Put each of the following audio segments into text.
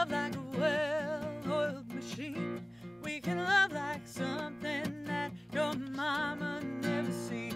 love like a well-oiled machine. We can love like something that your mama never seen.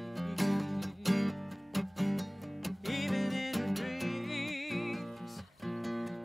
Even in her dreams,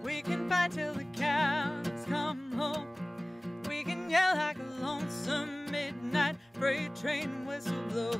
we can fight till the cows come home. We can yell like a lonesome midnight freight train whistle blow.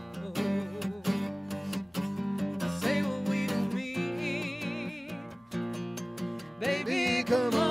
Baby, come on.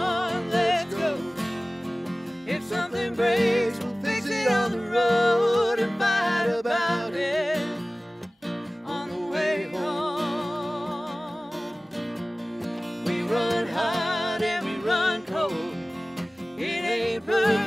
her.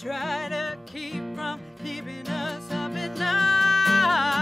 try to keep from keeping us up at night.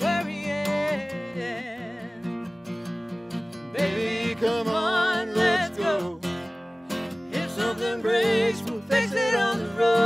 Worrying. Baby, come on, let's go. If something breaks, we'll fix it on the road.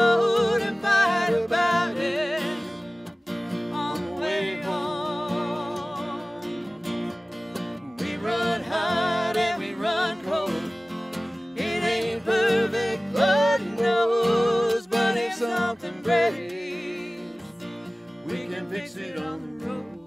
and fix it on the road.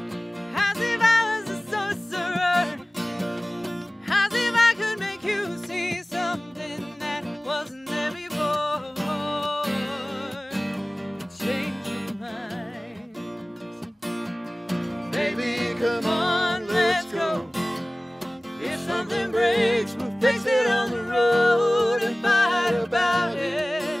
something breaks, we'll fix it on the road and fight about it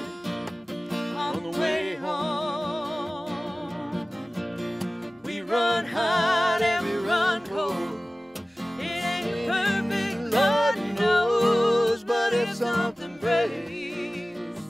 on the way home. We run hot and we run cold. It ain't perfect, Lord knows, but if something breaks,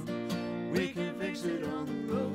we can fix it on the road.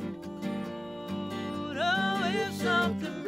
Oh, if something